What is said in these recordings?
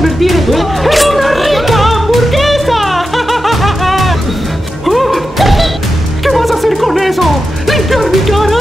convertir en una rica hamburguesa. ¿Qué vas a hacer con eso? ¿Limpiar mi cara?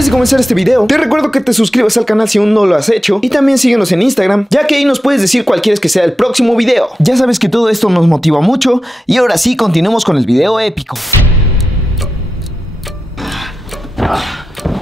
Antes de comenzar este video, te recuerdo que te suscribas al canal si aún no lo has hecho y también síguenos en Instagram, ya que ahí nos puedes decir cuál quieres que sea el próximo video. Ya sabes que todo esto nos motiva mucho y ahora sí continuemos con el video épico.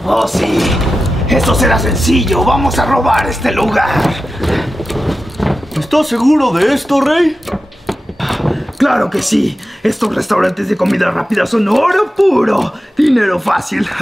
Oh, sí. Esto será sencillo. Vamos a robar este lugar. ¿Estás seguro de esto, Rey? Claro que sí. Estos restaurantes de comida rápida son oro puro. Dinero fácil.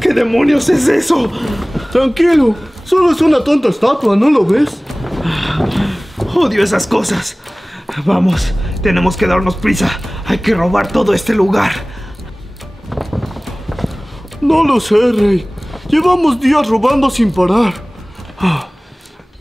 ¿Qué demonios es eso? Tranquilo, solo es una tonta estatua, ¿no lo ves? Odio esas cosas. Vamos, tenemos que darnos prisa. Hay que robar todo este lugar. No lo sé, Rey. Llevamos días robando sin parar.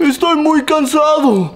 Estoy muy cansado.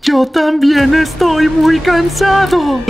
Yo también estoy muy cansado.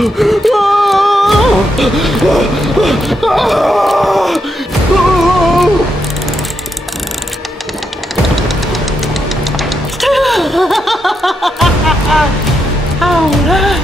Ahora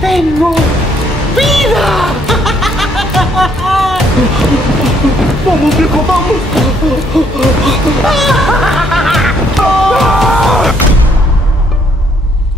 tengo vida. Vamos, viejo, vamos.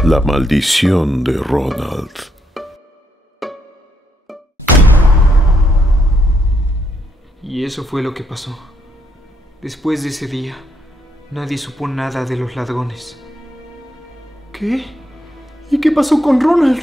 La maldición de Ronald. Y eso fue lo que pasó. Después de ese día, nadie supo nada de los ladrones. ¿Qué? ¿Y qué pasó con Ronald?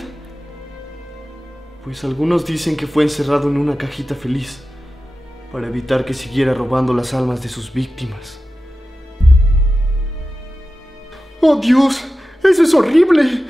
Pues algunos dicen que fue encerrado en una cajita feliz para evitar que siguiera robando las almas de sus víctimas. ¡Oh Dios! ¡Eso es horrible!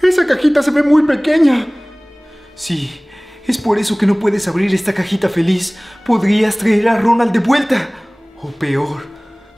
Esa cajita se ve muy pequeña. Sí, es por eso que no puedes abrir esta cajita feliz. Podrías traer a Ronald de vuelta. O peor,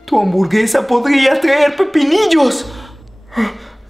tu hamburguesa podría traer pepinillos.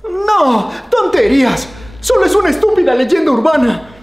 ¡No! ¡Tonterías! Solo es una estúpida leyenda urbana.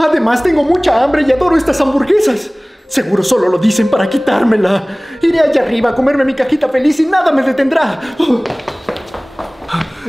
Además, tengo mucha hambre y adoro estas hamburguesas. Seguro solo lo dicen para quitármela. Iré allá arriba a comerme mi cajita feliz y nada me detendrá.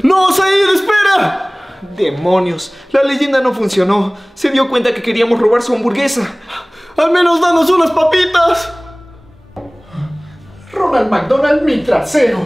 ¡No, Said, espera! ¡Demonios! La leyenda no funcionó. Se dio cuenta que queríamos robar su hamburguesa. ¡Al menos danos unas papitas! Ronald McDonald, mi trasero.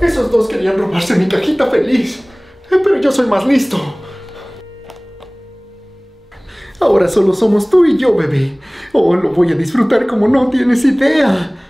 Esos dos querían robarse mi cajita feliz. Pero yo soy más listo. Ahora solo somos tú y yo, bebé. Oh, lo voy a disfrutar como no tienes idea.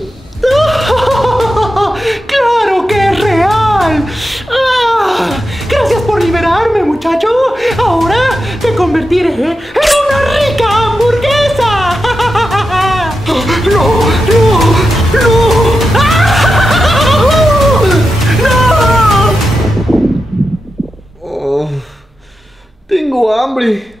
Hambre.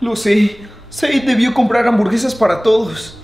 Lo sé. Said debió comprar hamburguesas para todos.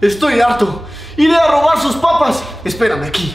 Estoy harto. Iré a robar sus papas. Espérame aquí.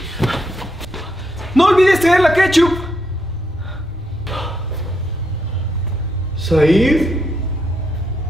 No olvides traer la ketchup. Said,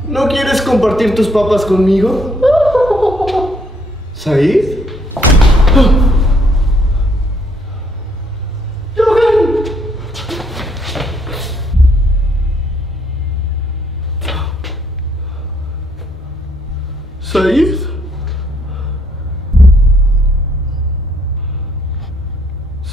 ¿no quieres compartir tus papas conmigo? Said.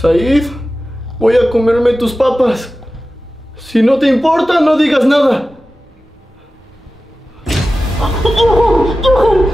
Said, voy a comerme tus papas. Si no te importa, no digas nada.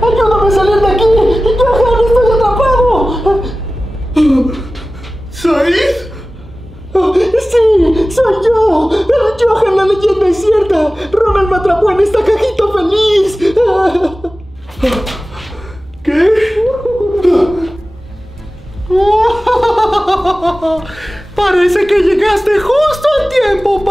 ¡Ayúdame, Said!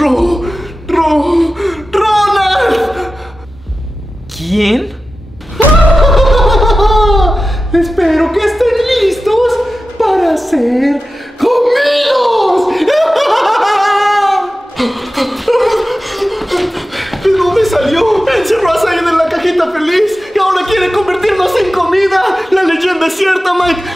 ¡Es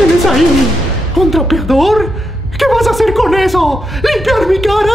tienes ahí? ¿Un trapeador? ¿Qué vas a hacer con eso? ¿Limpiar mi cara?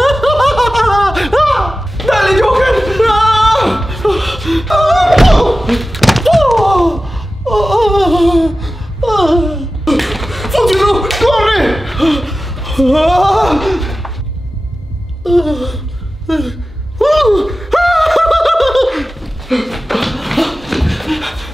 ¡Dale, Johan! ¡Ah! ¡Funcionó! ¡Corre! ¡Ah!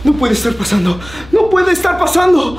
No puede estar pasando. No puede estar pasando.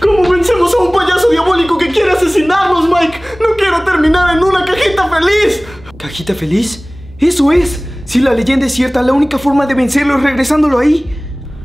¿Cómo vencemos a un payaso diabólico que quiere asesinarnos, Mike? No quiero terminar en una cajita feliz. ¿Cajita feliz? Eso es. Si la leyenda es cierta, la única forma de vencerlo es regresándolo ahí.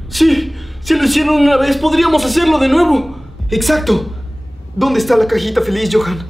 Sí, si lo hicieron una vez, podríamos hacerlo de nuevo. Exacto. ¿Dónde está la cajita feliz, Johan?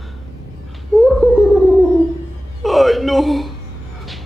Ay, no.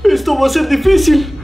Esto va a ser difícil.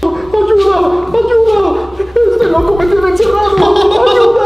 ¡Ayuda! ¡Ayuda! ¡Este loco me tiene encerrado! ¡Ayuda!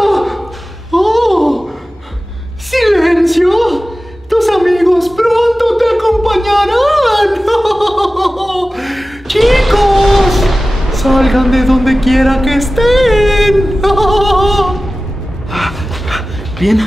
Bien,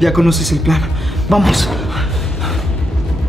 ya conoces el plan. Vamos.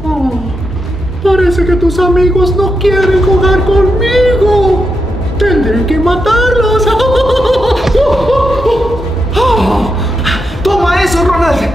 Oh, parece que tus amigos no quieren jugar conmigo. Tendré que matarlos. ¡Toma eso, Ronald!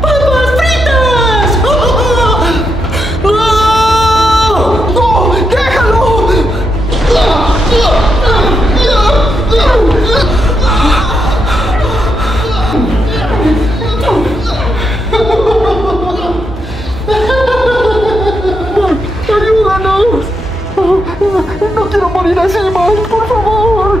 Por favor.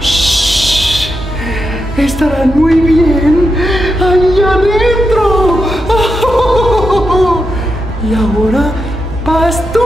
Shh. Estarán muy bien ahí adentro. Y ahora vas tú.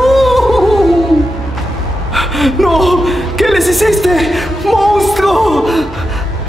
¡No! ¿Qué les hiciste? ¡Monstruo!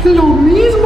Lo mismo.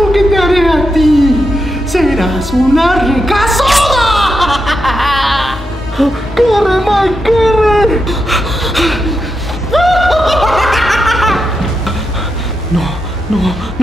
tendrás una rica soda. ¡Corre, Mike, corre!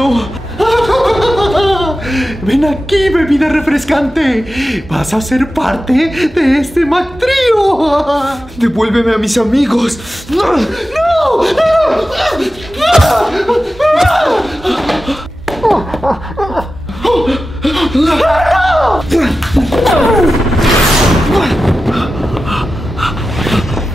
No, no. Ven aquí, bebida refrescante. Vas a ser parte de este Mactrío. Devuélveme a mis amigos.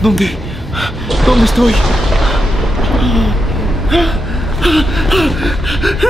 ¿Dónde? ¿Dónde estoy?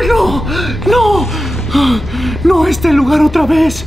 No, no, no este lugar otra vez.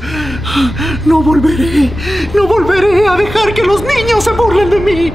No volveré, no volveré a dejar que los niños se burlen de mí.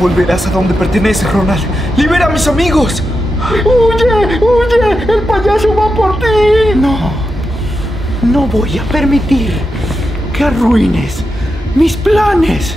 Volverás a donde perteneces, Ronald. ¡Libera a mis amigos! ¡Huye, huye! ¡El payaso va por ti! No, no voy a permitir que arruines mis planes,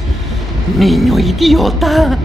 niño idiota.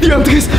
¡Diantres!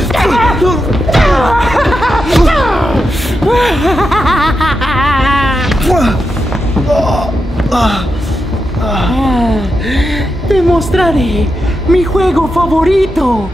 Te mostraré mi juego favorito,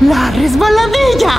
la resbaladilla.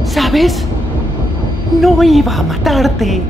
¿Sabes? No iba a matarte.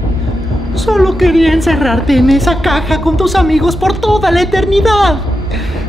Solo quería encerrarte en esa caja con tus amigos por toda la eternidad.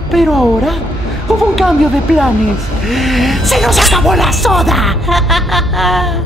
Pero ahora hubo un cambio de planes. ¡Se nos acabó la soda!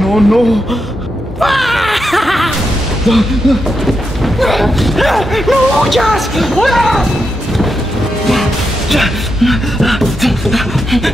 No, no. ¡No huyas!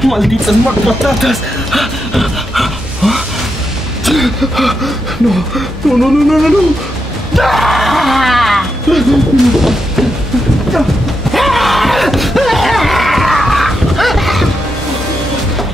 ¡Malditas macpatatas! No, no, no, no, no, no, no.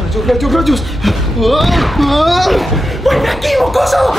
¡Rayos, rayos, rayos! ¡Vuelve aquí, mocoso!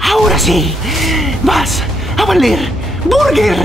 Ahora sí, vas a valer burger.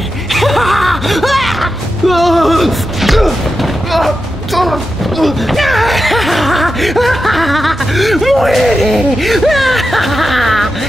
¡Muere!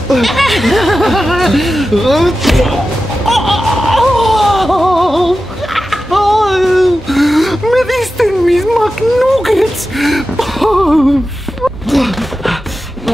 ¡Me diste mis McNuggets!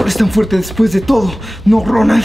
No eres tan fuerte después de todo. No, Ronald.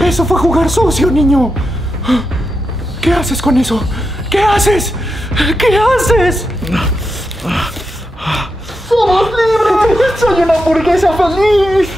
Eso fue jugar sucio, niño. ¿Qué haces con eso? ¿Qué haces? ¿Qué haces? ¡Somos libres! ¡Soy una hamburguesa feliz!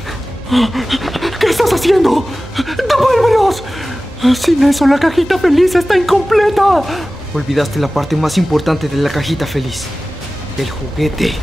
¿Qué estás haciendo? Sin eso, la cajita feliz está incompleta. Olvidaste la parte más importante de la cajita feliz. El juguete.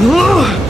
¡Volveré!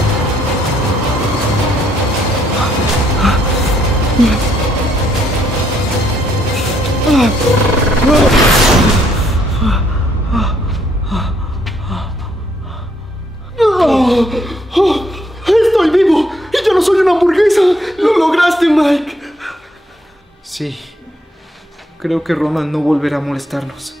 Creo que Ronald no volverá a molestarnos.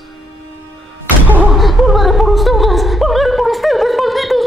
¡Volveré por ustedes! ¡Volveré por ustedes, malditos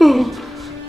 niños!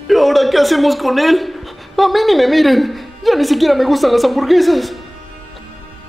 ¿Y ahora qué hacemos con él? A mí ni me miren. Ya ni siquiera me gustan las hamburguesas.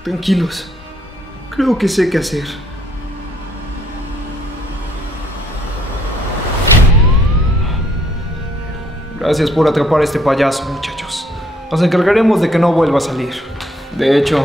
Tranquilos. Creo que sé qué hacer. Gracias por atrapar a este payaso, muchachos. Nos encargaremos de que no vuelva a salir. De hecho,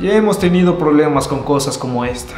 ya hemos tenido problemas con cosas como esta.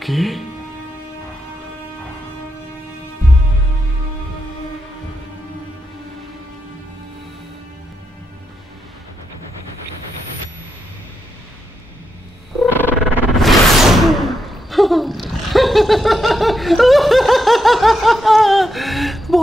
¿Qué?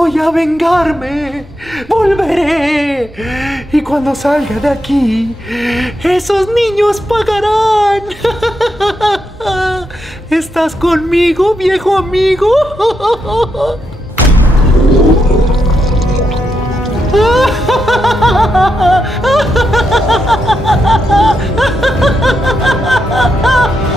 Voy a vengarme. Volveré. Y cuando salga de aquí, esos niños pagarán. ¿Estás conmigo, viejo amigo?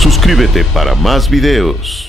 Suscríbete para más videos.